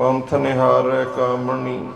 ਪੰਥ ਨਿਹਾਰੈ ਕਾਮਣੀ,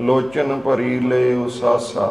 ਲੋਚਨ ਭਰੀ ਲੈ ਉਸਾਸਾ।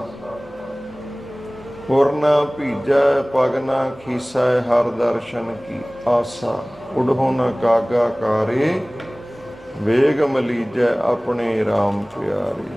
ਹੋਰ ਭੀਜੈ, ਪਗ ਖੀਸੈ, ਹਰ ਦਰਸ਼ਨ ਕੀ ਆਸਾ। ਉਡਹੁ ਨ ਕਾਗਾ ਕਾਰੇ, ਵੇਗ ਮਲੀਜੈ ਆਪਣੇ RAM ਪਿਆਰੇ।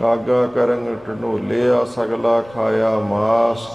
ਕਾਗਾ ਕਰੰਗ ਢਢੋਲਿਆ, ਸਗਲਾ ਖਾਇਆ ਮਾਸ।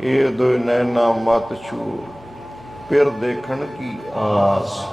ਇਹ ਦੋ ਨੈਣਾ ਮਤ ਛੂ ਪਿਰ ਦੇਖਣ ਕੀ ਆਸ।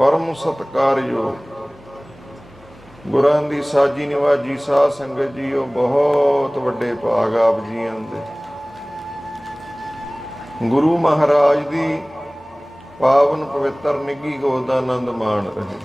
ਪਰਮ ਸਤਕਾਰਯੋਗ ਗੁਰਾਂ ਦੀ ਸਾਜੀ ਨਿਵਾਜੀ ਸਾਧ ਸੰਗਤ ਜੀਓ, ਬਹੁਤ ਵੱਡੇ ਭਾਗ ਆਪ ਜੀਆਂ ਦੇ। ਗੁਰੂ ਮਹਾਰਾਜ ਦੀ ਪਾਵਨ ਪਵਿੱਤਰ ਨਿੱਗੀ ਗੋਦ ਦਾ ਆਨੰਦ ਮਾਣ ਰਹੇ।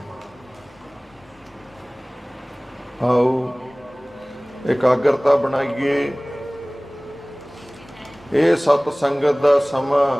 ਆਓ, ਇਕਾਗਰਤਾ ਬਣਾਈਏ। ਇਹ ਸਤ ਸੰਗਤ ਦਾ ਸਮਾਂ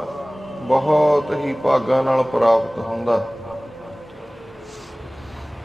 ਬਹੁਤ ਹੀ ਭਾਗਾਂ ਨਾਲ ਪ੍ਰਾਪਤ ਹੁੰਦਾ।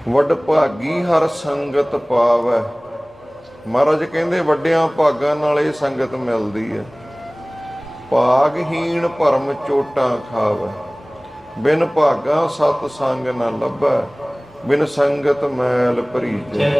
ਵੱਡ ਭਾਗੀ ਹਰ ਸੰਗਤ ਪਾਵੈ। ਮਹਾਰਾਜ ਕਹਿੰਦੇ ਵੱਡਿਆਂ ਭਾਗਾਂ ਨਾਲ ਇਹ ਸੰਗਤ ਮਿਲਦੀ ਹੈ। ਭਾਗਹੀਣ ਭਰਮ ਚੋਟਾਂ ਖਾਵੈ। ਬਿਨ ਭਾਗਾ ਸਤ ਸੰਗ ਨਾ ਲੱਭੈ ਬਿਨ ਸੰਗਤ ਮੈਲ ਭਰੀਜੈ।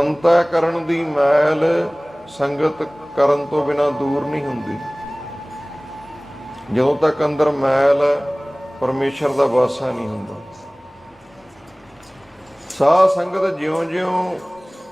ਅੰਤੈ ਕਰਨ ਦੀ ਮੈਲ ਸੰਗਤ ਕਰਨ ਤੋਂ ਬਿਨਾ ਦੂਰ ਨਹੀਂ ਹੁੰਦੀ। ਜਦੋਂ ਤੱਕ ਅੰਦਰ ਮੈਲ ਪਰਮੇਸ਼ਰ ਦਾ ਵਾਸਾ ਨਹੀਂ ਹੁੰਦਾ। ਸਾਧ ਸੰਗਤ ਜਿਉਂ-ਜਿਉਂ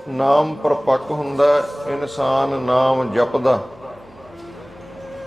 ਨਾਮ ਪਰਪੱਕ ਹੁੰਦਾ, ਇਨਸਾਨ ਨਾਮ ਜਪਦਾ,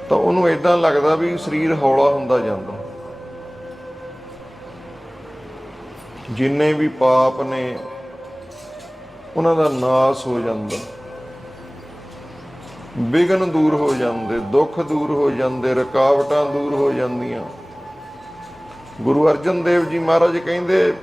ਤਾਂ ਉਹਨੂੰ ਇਦਾਂ ਲੱਗਦਾ ਵੀ ਸਰੀਰ ਹੌਲਾ ਹੁੰਦਾ ਜਾਂਦਾ। ਜਿੰਨੇ ਵੀ ਪਾਪ ਨੇ, ਉਹਨਾਂ ਦਾ ਨਾਸ ਹੋ ਜਾਂਦਾ। ਵਿਗਨ ਦੂਰ ਹੋ ਜਾਂਦੇ, ਦੁੱਖ ਦੂਰ ਹੋ ਜਾਂਦੇ, ਰੁਕਾਵਟਾਂ ਦੂਰ ਹੋ ਜਾਂਦੀਆਂ। ਗੁਰੂ ਅਰਜਨ ਦੇਵ ਜੀ ਮਹਾਰਾਜ ਕਹਿੰਦੇ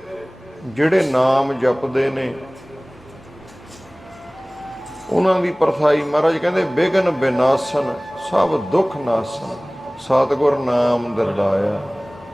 ਜਿਹੜੇ ਨਾਮ ਜਪਦੇ ਨੇ, ਉਹਨਾਂ ਦੀ ਪਰਥਾਈ ਮਹਾਰਾਜ ਕਹਿੰਦੇ ਵਿਗਨ ਬਿਨਾਸਨ, ਸਭ ਦੁੱਖ ਨਾਸਨ, ਸਤਿਗੁਰ ਨਾਮ ਦਰਦਾਇਆ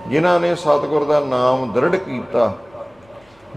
ਜਿਨ੍ਹਾਂ ਨੇ ਸਤਿਗੁਰ ਦਾ ਨਾਮ ਦ੍ਰਿੜ ਕੀਤਾ,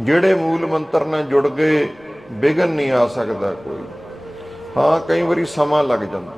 ਜਿਹੜੇ ਮੂਲ ਮੰਤਰ ਨਾਲ ਜੁੜ ਗਏ ਵਿਗਨ ਨਹੀਂ ਆ ਸਕਦਾ ਕੋਈ। ਹਾਂ, ਕਈ ਵਾਰੀ ਸਮਾਂ ਲੱਗ ਜਾਂਦਾ।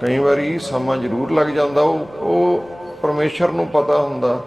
ਕਈ ਵਾਰੀ ਸਮਾਂ ਜ਼ਰੂਰ ਲੱਗ ਜਾਂਦਾ। ਉਹ ਉਹ ਪਰਮੇਸ਼ਰ ਨੂੰ ਪਤਾ ਹੁੰਦਾ।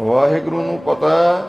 ਵਾਹਿਗੁਰੂ ਨੂੰ ਪਤਾ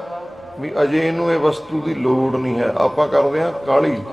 ਵੀ ਅਜੇ ਇਹਨੂੰ ਇਹ ਵਸਤੂ ਦੀ ਲੋੜ ਨਹੀਂ ਹੈ। ਆਪਾਂ ਕਰਦੇ ਹਾਂ ਕਾਲੀ।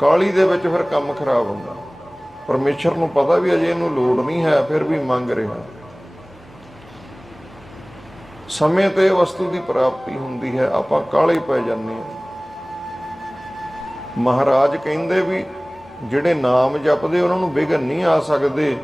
ਕਾਲੀ ਦੇ ਵਿੱਚ ਫਿਰ ਕੰਮ ਖਰਾਬ ਹੁੰਦਾ। ਪਰਮੇਸ਼ਰ ਨੂੰ ਪਤਾ ਵੀ ਅਜੇ ਇਹਨੂੰ ਲੋੜ ਨਹੀਂ ਹੈ, ਫਿਰ ਵੀ ਮੰਗ ਰਿਹਾ। ਸਮੇਂ ਤੇ ਵਸਤੂ ਦੀ ਪ੍ਰਾਪਤੀ ਹੁੰਦੀ ਹੈ। ਆਪਾਂ ਕਾਲੇ ਪੈ ਜਾਂਦੇ ਹਾਂ। ਮਹਾਰਾਜ ਕਹਿੰਦੇ ਵੀ ਜਿਹੜੇ ਨਾਮ ਜਪਦੇ, ਉਹਨਾਂ ਨੂੰ ਵਿਗਨ ਨਹੀਂ ਆ ਸਕਦੇ।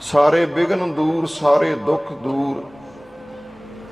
ਸਾਰੇ ਵਿਗਨ ਦੂਰ, ਸਾਰੇ ਦੁੱਖ ਦੂਰ।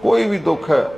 ਕੋਈ ਵੀ ਦੁੱਖ ਹੈ,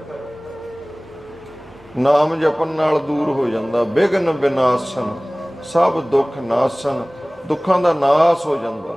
ਨਾਮ ਜਪਣ ਨਾਲ ਦੂਰ ਹੋ ਜਾਂਦਾ। ਵਿਗਨ ਬਿਨਾਸਨ, ਸਭ ਦੁੱਖ ਨਾਸਨ, ਦੁੱਖਾਂ ਦਾ ਨਾਸ ਹੋ ਜਾਂਦਾ।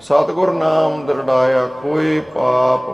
ਸਤਿਗੁਰ ਨਾਮ ਦਰੜਾਇਆ, ਕੋਈ ਪਾਪ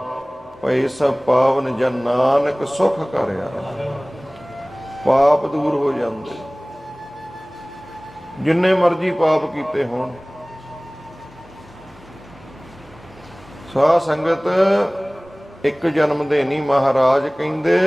ਭਈ ਸਭ ਪਾਵਨ ਜਨ ਨਾਨਕ ਸੁਖ ਕਰਿਆ ਪਾਪ ਦੂਰ ਹੋ ਜਾਂਦੇ। ਜਿੰਨੇ ਮਰਜ਼ੀ ਪਾਪ ਕੀਤੇ ਹੋਣ ਸਾ ਸੰਗਤ ਇੱਕ ਜਨਮ ਦੇ ਨਹੀਂ ਮਹਾਰਾਜ ਕਹਿੰਦੇ,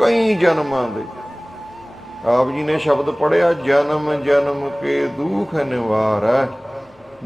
ਕਈ ਜਨਮਾਂ ਦੇ। ਆਪ ਜੀ ਨੇ ਸ਼ਬਦ ਪੜਿਆ ਜਨਮ ਜਨਮ ਕੇ ਦੁਖ ਨਿਵਾਰ।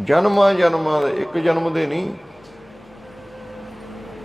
ਜਨਮਾਂ ਜਨਮਾਂ ਦੇ, ਇੱਕ ਜਨਮ ਦੇ ਨਹੀਂ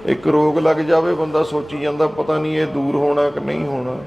ਇੱਕ ਰੋਗ ਲੱਗ ਜਾਵੇ, ਬੰਦਾ ਸੋਚੀ ਜਾਂਦਾ, ਪਤਾ ਨਹੀਂ ਇਹ ਦੂਰ ਹੋਣਾ ਕਿ ਨਹੀਂ ਹੋਣਾ।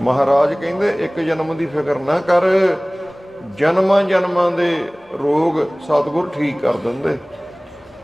ਮਹਾਰਾਜ ਕਹਿੰਦੇ, ਇੱਕ ਜਨਮ ਦੀ ਫਿਕਰ ਨਾ ਕਰ। ਜਨਮਾਂ ਜਨਮਾਂ ਦੇ ਰੋਗ ਸਤਿਗੁਰ ਠੀਕ ਕਰ ਦਿੰਦੇ।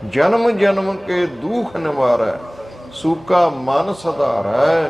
ਜਨਮ ਜਨਮ ਕੇ ਦੁਖ ਨਿਵਾਰੈ, ਸੂਕਾ ਮਨ ਸਧਾਰੈ।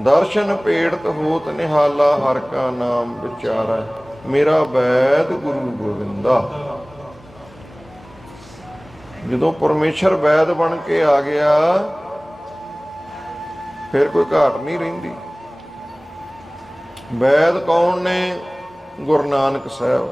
ਦਰਸ਼ਨ ਪੇੜਤ ਹੋਤ ਨਿਹਾਲਾ ਹਰ ਕਾ ਨਾਮ ਵਿਚਾਰੈ। ਮੇਰਾ ਵੈਦ ਗੁਰੂ ਗੋਬਿੰਦਾ। ਜਦੋਂ ਪਰਮੇਸ਼ਰ ਵੈਦ ਬਣ ਕੇ ਆ ਗਿਆ, ਫਿਰ ਕੋਈ ਘਾਟ ਨਹੀਂ ਰਹਿੰਦੀ। ਵੈਦ ਕੌਣ ਨੇ? ਗੁਰੂ ਨਾਨਕ ਸਾਹਿਬ।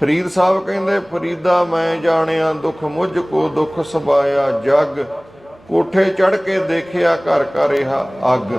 ਫਰੀਦ ਸਾਹਿਬ ਕਹਿੰਦੇ, ਫਰੀਦਾ ਮੈਂ ਜਾਣਿਆ, ਦੁੱਖ ਮੁਝ ਕੋ ਦੁੱਖ ਸਬਾਇਆ ਜਗ। ਕੋਠੇ ਚੜ ਕੇ ਦੇਖਿਆ ਘਰ ਘਰ ਰਿਹਾ ਅੱਗ।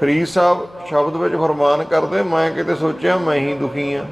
ਫਰੀਦ ਸਾਹਿਬ ਸ਼ਬਦ ਵਿੱਚ ਫਰਮਾਨ ਕਰਦੇ, ਮੈਂ ਕਿਤੇ ਸੋਚਿਆ, ਮੈਂ ਹੀ ਦੁਖੀ ਆ।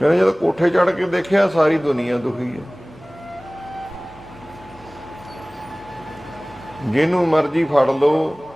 ਕਹਿੰਦੇ, ਜਦੋਂ ਕੋਠੇ ਚੜ ਕੇ ਦੇਖਿਆ, ਸਾਰੀ ਦੁਨੀਆ ਦੁਖੀ ਹੈ ਜਿਹਨੂੰ ਮਰਜ਼ੀ ਫੜ ਲਓ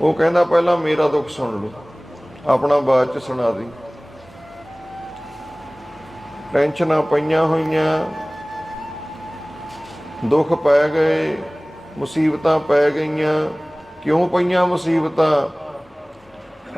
ਉਹ ਕਹਿੰਦਾ, ਪਹਿਲਾਂ ਮੇਰਾ ਦੁੱਖ ਸੁਣ ਲਓ। ਆਪਣਾ ਬਾਅਦ ਚ ਸੁਣਾ ਦੀ। ਟੈਨਸ਼ਨਾਂ ਪਈਆਂ ਹੋਈਆਂ। ਦੁੱਖ ਪੈ ਗਏ। ਮੁਸੀਬਤਾਂ ਪੈ ਗਈਆਂ। ਕਿਉਂ ਪਈਆਂ ਮੁਸੀਬਤਾਂ?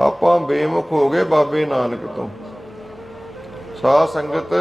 ਆਪਾਂ ਬੇਮੁਖ ਹੋ ਗਏ ਬਾਬੇ ਨਾਨਕ ਤੋਂ। ਸਾਧ ਸੰਗਤ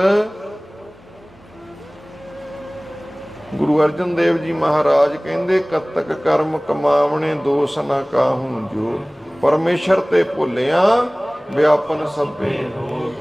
ਗੁਰੂ ਅਰਜਨ ਦੇਵ ਜੀ ਮਹਾਰਾਜ ਕਹਿੰਦੇ, ਕਤਕ ਕਰਮ ਕਮਾਵਣੇ ਦੋਸ ਨਾ ਕਾਹੂ ਜੋ ਪਰਮੇਸ਼ਰ ਤੇ ਭੁੱਲਿਆ, ਵਿਆਪਨ ਸਭੇ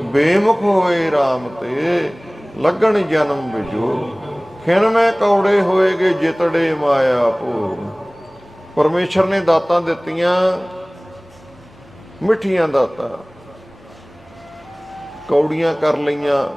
ਬੇਮੁਖ ਹੋਏ RAM ਤੇ, ਲੱਗਣ ਜਨਮ ਵਿਜੋ ਖਿਣ ਮੈਂ ਕੌੜੇ ਹੋਏਗੇ, ਜਿਤੜੇ ਮਾਇਆ ਭੋਗ ਪਰਮੇਸ਼ਰ ਨੇ ਦਾਤਾਂ ਦਿੱਤੀਆਂ, ਮਿੱਠੀਆਂ ਦਾਤਾਂ। ਕੌੜੀਆਂ ਕਰ ਲਈਆਂ,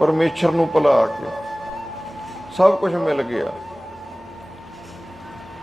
ਪਰਮੇਸ਼ਰ ਨੂੰ ਭੁਲਾ ਕੇ। ਸਭ ਕੁਝ ਮਿਲ ਗਿਆ।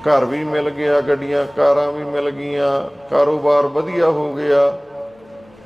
ਘਰ ਵੀ ਮਿਲ ਗਿਆ, ਗੱਡੀਆਂ, ਕਾਰਾਂ ਵੀ ਮਿਲ ਗਈਆਂ, ਕਾਰੋਬਾਰ ਵਧੀਆ ਹੋ ਗਿਆ।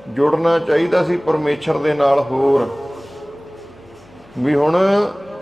ਜੁੜਨਾ ਚਾਹੀਦਾ ਸੀ ਪਰਮੇਸ਼ਰ ਦੇ ਨਾਲ ਹੋਰ। ਵੀ ਹੁਣ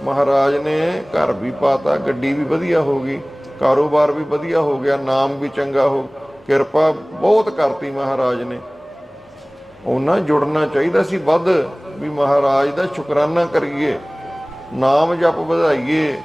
ਮਹਾਰਾਜ ਨੇ ਘਰ ਵੀ ਪਾਤਾ, ਗੱਡੀ ਵੀ ਵਧੀਆ ਹੋ ਗਈ, ਕਾਰੋਬਾਰ ਵੀ ਵਧੀਆ ਹੋ ਗਿਆ, ਨਾਮ ਵੀ ਚੰਗਾ ਹੋ, ਕਿਰਪਾ ਬਹੁਤ ਕਰਤੀ ਮਹਾਰਾਜ ਨੇ। ਉਹਨਾਂ ਜੁੜਨਾ ਚਾਹੀਦਾ ਸੀ ਵੱਧ, ਵੀ ਮਹਾਰਾਜ ਦਾ ਸ਼ੁਕਰਾਨਾ ਕਰੀਏ। ਨਾਮ ਜਪ ਵਧਾਈਏ।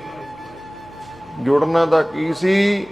ਜੁੜਨਾ ਦਾ ਕੀ ਸੀ?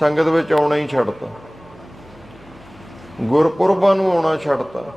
ਸੰਗਤ ਵਿੱਚ ਆਉਣਾ ਹੀ ਛੱਡਤਾ। ਗੁਰਪੁਰਬਾਂ ਨੂੰ ਆਉਣਾ ਛੱਡਤਾ।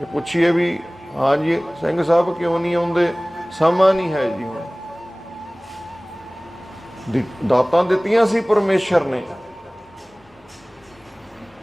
ਇਹ ਪੁੱਛੀਏ ਵੀ, ਹਾਂਜੀ, ਸਿੰਘ ਸਾਹਿਬ ਕਿਉਂ ਨਹੀਂ ਆਉਂਦੇ? ਸਮਾਂ ਨਹੀਂ ਹੈ ਜੀ ਹੁਣ। ਦਾਤਾਂ ਦਿੱਤੀਆਂ ਸੀ ਪਰਮੇਸ਼ਰ ਨੇ।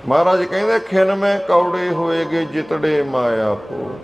ਮਹਾਰਾਜ ਕਹਿੰਦੇ, ਖਿਨ ਮੈਂ ਕੌੜੇ ਹੋਏਗੇ ਜਿਤੜੇ ਮਾਇਆ ਪੋ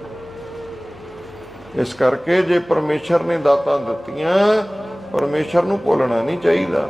ਇਸ ਕਰਕੇ ਜੇ ਪਰਮੇਸ਼ਰ ਨੇ ਦਾਤਾਂ ਦਿੱਤੀਆਂ, ਪਰਮੇਸ਼ਰ ਨੂੰ ਭੁੱਲਣਾ ਨਹੀਂ ਚਾਹੀਦਾ।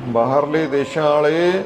ਬਾਹਰਲੇ ਦੇਸ਼ਾਂ ਵਾਲੇ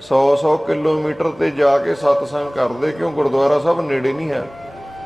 100-100 ਕਿਲੋਮੀਟਰ ਤੇ ਜਾ ਕੇ ਸਤਸੰਗ ਕਰਦੇ, ਕਿਉਂ ਗੁਰਦੁਆਰਾ ਸਾਹਿਬ ਨੇੜੇ ਨਹੀਂ ਹੈ?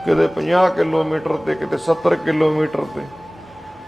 ਕਿਤੇ 50 ਕਿਲੋਮੀਟਰ ਤੇ, ਕਿਤੇ 70 ਕਿਲੋਮੀਟਰ ਤੇ,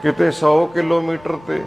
ਕਿਤੇ 100 ਕਿਲੋਮੀਟਰ ਤੇ।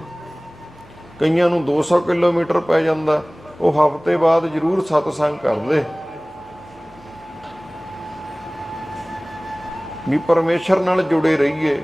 ਕਈਆਂ ਨੂੰ 200 ਕਿਲੋਮੀਟਰ ਪੈ ਜਾਂਦਾ। ਉਹ ਹਫ਼ਤੇ ਬਾਅਦ ਜ਼ਰੂਰ ਸਤਸੰਗ ਕਰਦੇ। ਵੀ ਪਰਮੇਸ਼ਰ ਨਾਲ ਜੁੜੇ ਰਹੀਏ।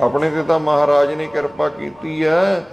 ਆਪਣੇ ਤੇ ਤਾਂ ਮਹਾਰਾਜ ਨੇ ਕਿਰਪਾ ਕੀਤੀ ਹੈ।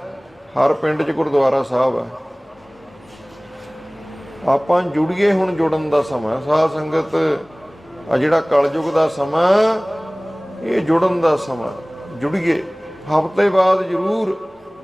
ਹਰ ਪਿੰਡ 'ਚ ਗੁਰਦੁਆਰਾ ਸਾਹਿਬ ਹੈ। ਆਪਾਂ ਜੁੜੀਏ ਹੁਣ ਜੁੜਨ ਦਾ ਸਮਾਂ ਸਾਧ ਸੰਗਤ, ਆ ਜਿਹੜਾ ਕਲਯੁਗ ਦਾ ਸਮਾਂ ਇਹ ਜੁੜਨ ਦਾ ਸਮਾਂ ਜੁੜੀਏ। ਹਫ਼ਤੇ ਬਾਅਦ ਜ਼ਰੂਰ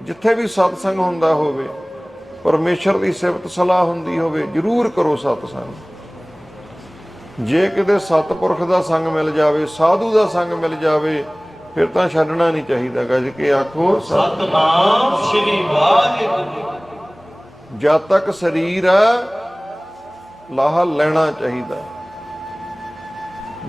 ਜਿੱਥੇ ਵੀ ਸਤਸੰਗ ਹੁੰਦਾ ਹੋਵੇ, ਪਰਮੇਸ਼ਰ ਦੀ ਸਿਫਤ ਸਲਾਹ ਹੁੰਦੀ ਹੋਵੇ, ਜ਼ਰੂਰ ਕਰੋ ਸਤਸੰਗ। ਜੇ ਕਿਤੇ ਸਤਪੁਰਖ ਦਾ ਸੰਗ ਮਿਲ ਜਾਵੇ ਸਾਧੂ ਦਾ ਸੰਗ ਮਿਲ ਜਾਵੇ ਫਿਰ ਤਾਂ ਛੱਡਣਾ ਨਹੀਂ ਚਾਹੀਦਾ ਗੱਜ ਕੇ ਆਖੋ ਸਤਿ ਸਤਨਾਮ ਸ਼੍ਰੀ ਵਾਹਿਗੁਰੂ ਜਦ ਤੱਕ ਸਰੀਰ ਹੈ ਲਾਹਾ ਲੈਣਾ ਚਾਹੀਦਾ।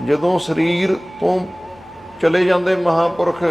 ਜਦੋਂ ਸਰੀਰ ਤੋਂ ਚਲੇ ਜਾਂਦੇ ਮਹਾਪੁਰਖ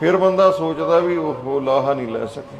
ਫਿਰ ਬੰਦਾ ਸੋਚਦਾ ਵੀ ਉਹ ਲਾਹਾ ਨਹੀਂ ਲੈ ਸਕੇ।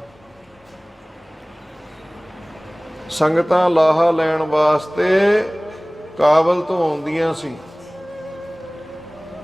ਸੰਗਤਾਂ ਲਾਹਾ ਲੈਣ ਵਾਸਤੇ ਕਾਬਲ ਤੋਂ ਆਉਂਦੀਆਂ ਸੀ।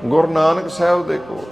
ਗੁਰੂ ਨਾਨਕ ਸਾਹਿਬ ਦੇ ਕੋਲ।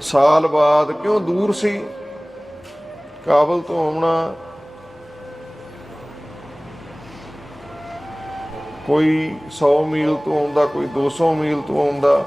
ਸਾਲ ਬਾਅਦ ਕਿਉਂ ਦੂਰ ਸੀ? ਕਾਬਲ ਤੋਂ ਆਉਣਾ ਕੋਈ 100 ਮੀਲ ਤੋਂ ਆਉਂਦਾ, ਕੋਈ 200 ਮੀਲ ਤੋਂ ਆਉਂਦਾ।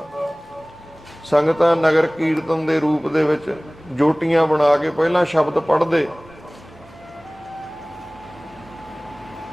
ਸੰਗਤਾਂ ਨਗਰ ਕੀਰਤਨ ਦੇ ਰੂਪ ਦੇ ਵਿੱਚ ਜੋਟੀਆਂ ਬਣਾ ਕੇ ਪਹਿਲਾਂ ਸ਼ਬਦ ਪੜ੍ਹਦੇ।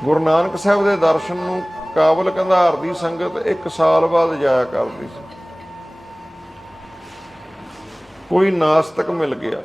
ਗੁਰੂ ਨਾਨਕ ਸਾਹਿਬ ਦੇ ਦਰਸ਼ਨ ਨੂੰ ਕਾਬਲ ਕੰਧਾਰ ਦੀ ਸੰਗਤ ਇੱਕ ਸਾਲ ਬਾਅਦ ਜਾਇਆ ਕਰਦੀ ਸੀ। ਕੋਈ ਨਾਸਤਕ ਮਿਲ ਗਿਆ।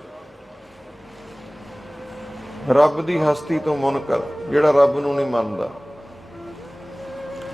ਰੱਬ ਦੀ ਹਸਤੀ ਤੋਂ ਮੁਨਕਰ ਜਿਹੜਾ ਰੱਬ ਨੂੰ ਨਹੀਂ ਮੰਨਦਾ।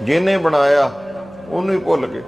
ਜਿਹਨੇ ਬਣਾਇਆ, ਉਹਨੂੰ ਹੀ ਭੁੱਲ ਗਏ।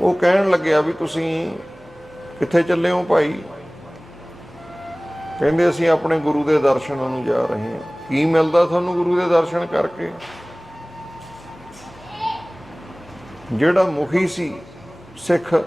ਉਹ ਕਹਿਣ ਲੱਗਿਆ ਵੀ ਤੁਸੀਂ ਕਿੱਥੇ ਚੱਲੇ ਹੋ ਭਾਈ? ਕਹਿੰਦੇ ਅਸੀਂ ਆਪਣੇ ਗੁਰੂ ਦੇ ਦਰਸ਼ਨਾਂ ਨੂੰ ਜਾ ਰਹੇ ਹਾਂ। ਕੀ ਮਿਲਦਾ ਤੁਹਾਨੂੰ ਗੁਰੂ ਦੇ ਦਰਸ਼ਨ ਕਰਕੇ? ਜਿਹੜਾ ਮੁਖੀ ਸੀ ਸਿੱਖ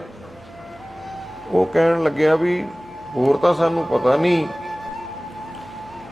ਉਹ ਕਹਿਣ ਲੱਗਿਆ ਵੀ ਹੋਰ ਤਾਂ ਸਾਨੂੰ ਪਤਾ ਨਹੀਂ।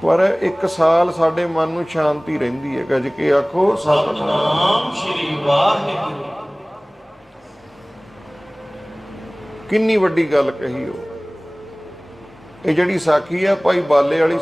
ਪਰ ਇੱਕ ਸਾਲ ਸਾਡੇ ਮਨ ਨੂੰ ਸ਼ਾਂਤੀ ਰਹਿੰਦੀ ਹੈ। ਗੱਜ ਕੇ ਆਖੋ ਸਤਨਾਮ ਸ਼੍ਰੀ ਵਾਹਿਗੁਰੂ। ਕਿੰਨੀ ਵੱਡੀ ਗੱਲ ਕਹੀ ਉਹ। ਇਹ ਜਿਹੜੀ ਸਾਖੀ ਹੈ ਭਾਈ ਬਾਲੇ ਵਾਲੀ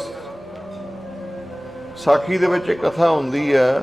ਸਾਖੀ ਦੇ ਵਿੱਚ ਕਥਾ ਹੁੰਦੀ ਹੈ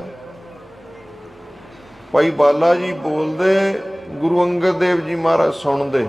ਭਾਈ ਬਾਲਾ ਜੀ ਬੋਲਦੇ, ਗੁਰੂ ਅੰਗਦ ਦੇਵ ਜੀ ਮਹਾਰਾਜ ਸੁਣਦੇ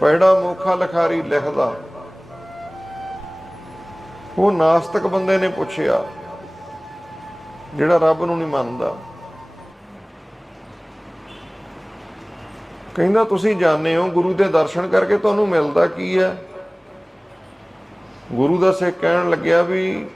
ਪੈੜਾ ਮੋਖਾ ਲਖਾਰੀ ਲਿਖਦਾ। ਉਹ ਨਾਸਤਕ ਬੰਦੇ ਨੇ ਪੁੱਛਿਆ, ਜਿਹੜਾ ਰੱਬ ਨੂੰ ਨਹੀਂ ਮੰਨਦਾ। ਕਹਿੰਦਾ, ਤੁਸੀਂ ਜਾਣਦੇ ਹੋ ਗੁਰੂ ਦੇ ਦਰਸ਼ਨ ਕਰਕੇ ਤੁਹਾਨੂੰ ਮਿਲਦਾ ਕੀ ਹੈ? ਗੁਰੂ ਦਾ ਸਿੱਖ ਕਹਿਣ ਲੱਗਿਆ ਵੀ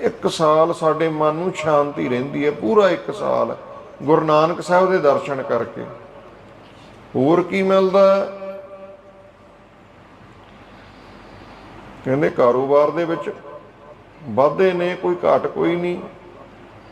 ਇੱਕ ਸਾਲ ਸਾਡੇ ਮਨ ਨੂੰ ਸ਼ਾਂਤੀ ਰਹਿੰਦੀ ਹੈ, ਪੂਰਾ ਇੱਕ ਸਾਲ ਗੁਰੂ ਨਾਨਕ ਸਾਹਿਬ ਦੇ ਦਰਸ਼ਨ ਕਰਕੇ। ਹੋਰ ਕੀ ਮਿਲਦਾ? ਕਹਿੰਦੇ ਕਾਰੋਬਾਰ ਦੇ ਵਿੱਚ ਵਾਧੇ ਨੇ, ਕੋਈ ਘਾਟ ਕੋਈ ਨਹੀਂ।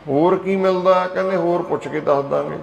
ਹੋਰ ਕੀ ਮਿਲਦਾ? ਕਹਿੰਦੇ ਹੋਰ ਪੁੱਛ ਕੇ ਦੱਸ ਦਾਂਗੇ।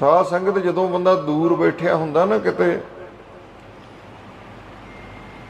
ਸਾਧ ਸੰਗਤ ਜਦੋਂ ਬੰਦਾ ਦੂਰ ਬੈਠਿਆ ਹੁੰਦਾ ਨਾ ਕਿਤੇ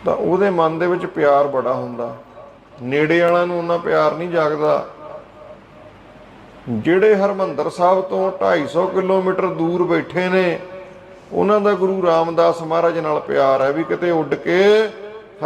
ਤਾਂ ਉਹਦੇ ਮਨ ਦੇ ਵਿੱਚ ਪਿਆਰ ਬੜਾ ਹੁੰਦਾ। ਨੇੜੇ ਵਾਲਿਆਂ ਨੂੰ ਉਹਨਾਂ ਪਿਆਰ ਨਹੀਂ ਜਾਗਦਾ। ਜਿਹੜੇ ਹਰਮੰਦਰ ਸਾਹਿਬ ਤੋਂ 250 ਕਿਲੋਮੀਟਰ ਦੂਰ ਬੈਠੇ ਨੇ ਉਹਨਾਂ ਦਾ ਗੁਰੂ ਰਾਮਦਾਸ ਮਹਾਰਾਜ ਨਾਲ ਪਿਆਰ ਹੈ ਵੀ ਕਿਤੇ ਉੱਡ ਕੇ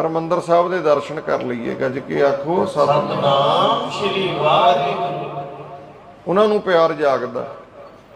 ਹਰਮੰਦਰ ਸਾਹਿਬ ਦੇ ਦਰਸ਼ਨ ਕਰ ਲਈਏ। ਗੱਜ ਕੇ ਆਖੋ ਸਤਿਨਾਮ ਸਤਨਾਮ ਸ੍ਰੀ ਵਾਹਿਗੁਰੂ। ਉਹਨਾਂ ਨੂੰ ਪਿਆਰ ਜਾਗਦਾ।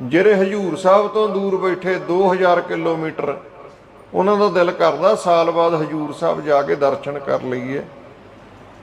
ਜਿਹੜੇ ਹਜੂਰ ਸਾਹਿਬ ਤੋਂ ਦੂਰ ਬੈਠੇ 2000 ਕਿਲੋਮੀਟਰ ਉਹਨਾਂ ਦਾ ਦਿਲ ਕਰਦਾ ਸਾਲ ਬਾਅਦ ਹਜੂਰ ਸਾਹਿਬ ਜਾ ਕੇ ਦਰਸ਼ਨ ਕਰ ਲਈਏ।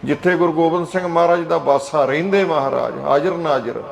ਜਿੱਥੇ ਗੁਰੂ ਗੋਬਿੰਦ ਸਿੰਘ ਮਹਾਰਾਜ ਦਾ ਬਾਸਾ ਰਹਿੰਦੇ ਮਹਾਰਾਜ, ਹਾਜ਼ਰ ਨਾਜ਼ਰ।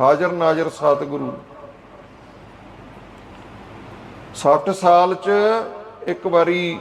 ਹਾਜ਼ਰ ਨਾਜ਼ਰ ਸਤਿਗੁਰੂ। 60 ਸਾਲ ਚ ਇੱਕ ਵਾਰੀ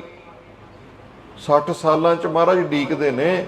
60 ਸਾਲਾਂ ਚ ਮਹਾਰਾਜ ਡੀਕਦੇ ਨੇ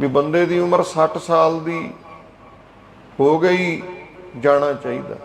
ਵੀ ਬੰਦੇ ਦੀ ਉਮਰ 60 ਸਾਲ ਦੀ ਹੋ ਗਈ, ਜਾਣਾ ਚਾਹੀਦਾ।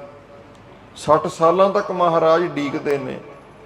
60 ਸਾਲਾਂ ਤੱਕ ਮਹਾਰਾਜ ਡੀਕਦੇ ਨੇ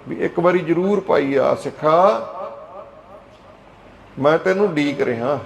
ਵੀ ਇੱਕ ਵਾਰੀ ਜ਼ਰੂਰ ਪਾਈ ਆ ਸਿੱਖਾ। ਮੈਂ ਤੈਨੂੰ ਡੀਕ ਰਿਹਾ।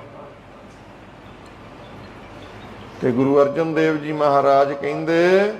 ਤੇ ਗੁਰੂ ਅਰਜਨ ਦੇਵ ਜੀ ਮਹਾਰਾਜ ਕਹਿੰਦੇ,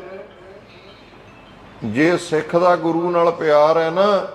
ਜੇ ਸਿੱਖ ਦਾ ਗੁਰੂ ਨਾਲ ਪਿਆਰ ਹੈ ਨਾ,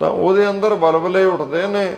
ਤਾਂ ਉਹਦੇ ਅੰਦਰ ਬਲਬਲੇ ਉੱਠਦੇ ਨੇ।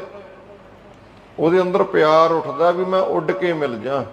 ਉਹਦੇ ਅੰਦਰ ਪਿਆਰ ਉੱਠਦਾ ਵੀ ਮੈਂ ਉੱਡ ਕੇ ਮਿਲ ਜਾ।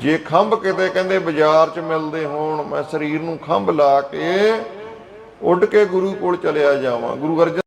ਜੇ ਖੰਭ ਕਿਤੇ ਕਹਿੰਦੇ ਬਾਜ਼ਾਰ 'ਚ ਮਿਲਦੇ ਹੋਣ, ਮੈਂ ਸਰੀਰ ਨੂੰ ਖੰਭ ਲਾ ਕੇ ਉੱਡ ਕੇ ਗੁਰੂ ਕੋਲ ਚਲਿਆ ਜਾਵਾਂ, ਗੁਰੂ ਅਰਜਨ